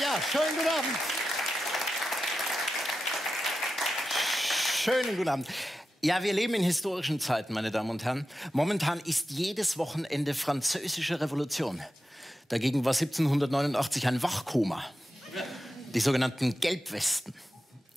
Ja, schönen guten Abend. Schönen guten Abend. Ja, wir leben in historischen Zeiten, meine Damen und Herren. Momentan ist jedes Wochenende französische Revolution. Dagegen war 1789 ein Wachkoma. Die sogenannten Gelbwesten.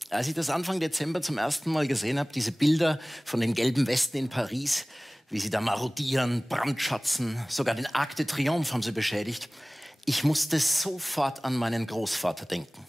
Als ich das Anfang Dezember zum ersten Mal gesehen habe, diese Bilder von den gelben Westen in Paris, wie sie da marodieren, brandschatzen, sogar den Arc de Triomphe haben sie beschädigt, ich musste sofort an meinen Großvater denken.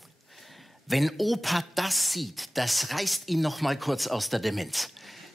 Wenn Opa das sieht, das reißt ihn noch mal kurz aus der Demenz.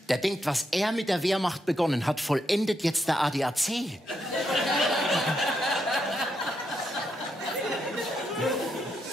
Der denkt, was er mit der Wehrmacht begonnen hat, vollendet jetzt der ADAC.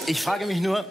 Ich frage mich nur,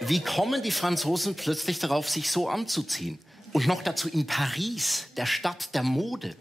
wie kommen die Franzosen plötzlich darauf, sich so anzuziehen? Und noch dazu in Paris, der Stadt der Mode.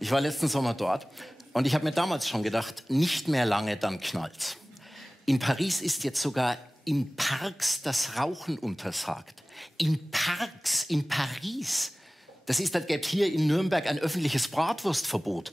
Ich war letzten Sommer dort und ich habe mir damals schon gedacht, nicht mehr lange, dann knallt's. In Paris ist jetzt sogar in Parks das Rauchen untersagt. In Parks, in Paris. Das ist, als gäbe hier in Nürnberg ein öffentliches Bratwurstverbot.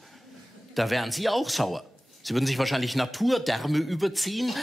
Da wären Sie auch sauer. Sie würden sich wahrscheinlich Naturdärme überziehen,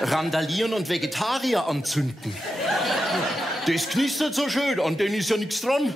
randalieren und Vegetarier anzünden. Das knistert so schön, an denen ist ja nichts dran.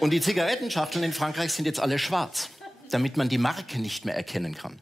Und die Zigarettenschachteln in Frankreich sind jetzt alle schwarz, damit man die Marke nicht mehr erkennen kann.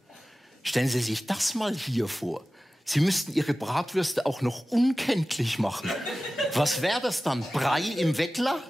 Stellen Sie sich das mal hier vor. Sie müssten Ihre Bratwürste auch noch unkenntlich machen. Was wäre das dann? Brei im Weckler?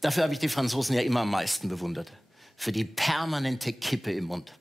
Dafür habe ich die Franzosen ja immer am meisten bewundert. Für die permanente Kippe im Mund.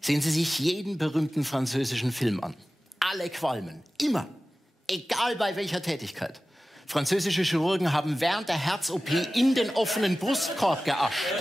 Sehen Sie sich jeden berühmten französischen Film an. Alle qualmen. Immer. Egal bei welcher Tätigkeit. Französische Chirurgen haben während der Herz-OP in den offenen Brustkorb geascht.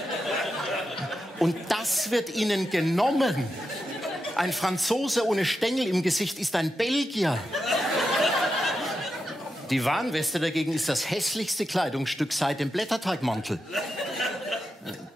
Und das wird ihnen genommen. Ein Franzose ohne Stängel im Gesicht ist ein Belgier. Die Warnweste dagegen ist das hässlichste Kleidungsstück seit dem Blätterteigmantel.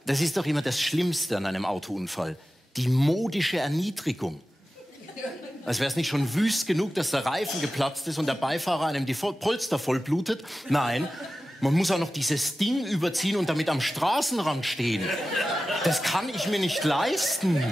Das ist doch immer das Schlimmste an einem Autounfall. Die modische Erniedrigung. Als wäre es nicht schon wüst genug, dass der Reifen geplatzt ist und der Beifahrer einem die Polster vollblutet. Nein, man muss auch noch dieses Ding überziehen und damit am Straßenrand stehen. Das kann ich mir nicht leisten.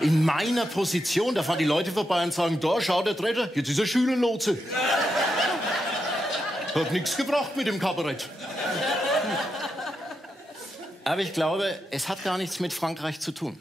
In meiner Position, da fahren die Leute vorbei und sagen, da, schau, der Tretter, jetzt ist er Schülerlotse. Hat nichts gebracht mit dem Kabarett. Aber ich glaube, es hat gar nichts mit Frankreich zu tun.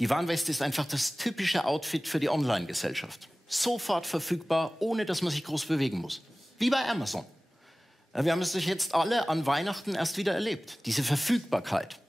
Die Warnweste ist einfach das typische Outfit für die Online-Gesellschaft. Sofort verfügbar, ohne dass man sich groß bewegen muss. Wie bei Amazon. Wir haben es sich jetzt alle an Weihnachten erst wieder erlebt. Diese Verfügbarkeit.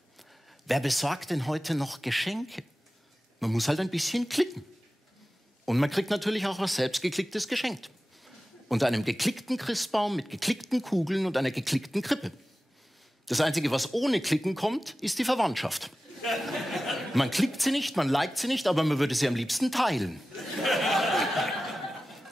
Wer besorgt denn heute noch Geschenke? Man muss halt ein bisschen klicken. Und man kriegt natürlich auch was selbstgeklicktes geschenkt. Unter einem geklickten Christbaum mit geklickten Kugeln und einer geklickten Krippe. Das Einzige, was ohne Klicken kommt, ist die Verwandtschaft. Man klickt sie nicht, man liked sie nicht, aber man würde sie am liebsten teilen.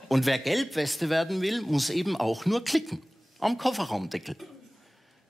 Und wer Gelbweste werden will, muss eben auch nur klicken. Am Kofferraumdeckel.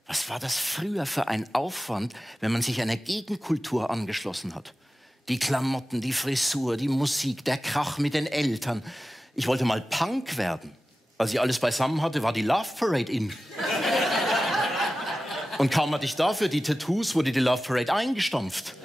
Was war das früher für ein Aufwand, wenn man sich einer Gegenkultur angeschlossen hat? Die Klamotten, die Frisur, die Musik, der Krach mit den Eltern. Ich wollte mal Punk werden. Als ich alles beisammen hatte, war die Love Parade in. Und kaum hatte ich dafür die Tattoos, wurde die Love Parade eingestampft.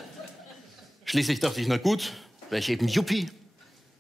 Schließlich dachte ich, na gut, wäre ich eben Yuppie,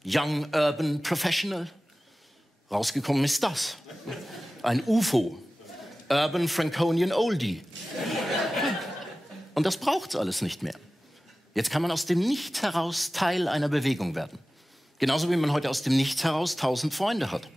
Young Urban Professional. Rausgekommen ist das. Ein UFO. Urban Franconian Oldie. Und das braucht's alles nicht mehr. Jetzt kann man aus dem Nichts heraus Teil einer Bewegung werden. Genauso wie man heute aus dem Nichts heraus tausend Freunde hat.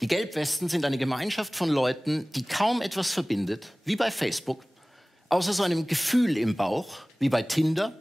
Die Gelbwesten sind eine Gemeinschaft von Leuten, die kaum etwas verbindet, wie bei Facebook, außer so einem Gefühl im Bauch, wie bei Tinder,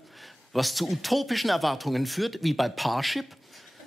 was zu utopischen Erwartungen führt, wie bei Parship,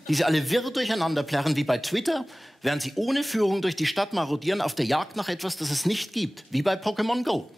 die sie alle wirr durcheinander plärren, wie bei Twitter, während sie ohne Führung durch die Stadt marodieren auf der Jagd nach etwas, das es nicht gibt, wie bei Pokémon Go.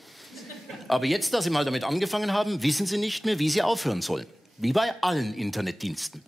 Aber jetzt, da sie mal damit angefangen haben, wissen sie nicht mehr, wie sie aufhören sollen, wie bei allen Internetdiensten.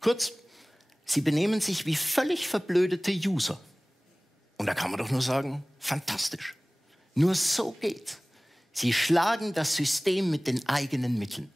Kurz, Sie benehmen sich wie völlig verblödete User. Und da kann man doch nur sagen, fantastisch. Nur so geht's. Sie schlagen das System mit den eigenen Mitteln.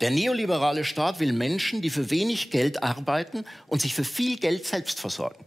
Der neoliberale Staat will Menschen, die für wenig Geld arbeiten und sich für viel Geld selbst versorgen.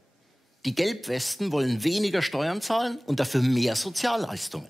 Die Gelbwesten wollen weniger Steuern zahlen und dafür mehr Sozialleistungen.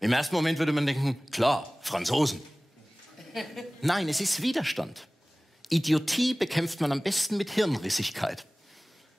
Im ersten Moment würde man denken, klar, Franzosen. Nein, es ist Widerstand. Idiotie bekämpft man am besten mit Hirnrissigkeit.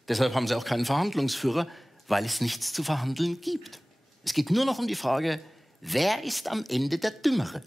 Deshalb haben sie auch keinen Verhandlungsführer, weil es nichts zu verhandeln gibt. Es geht nur noch um die Frage, wer ist am Ende der Dümmere?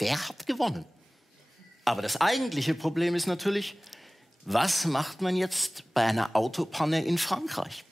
Der hat gewonnen. Aber das eigentliche Problem ist natürlich, was macht man jetzt bei einer Autopanne in Frankreich?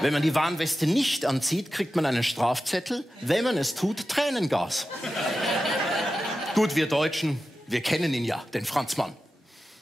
Wenn man die Warnweste nicht anzieht, kriegt man einen Strafzettel. Wenn man es tut, Tränengas. Gut, wir Deutschen, wir kennen ihn ja, den Franzmann.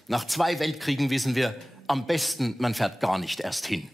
Nach zwei Weltkriegen wissen wir, am besten, man fährt gar nicht erst hin.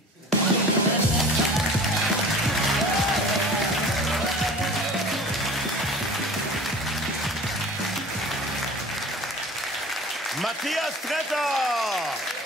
Matthias Tretter!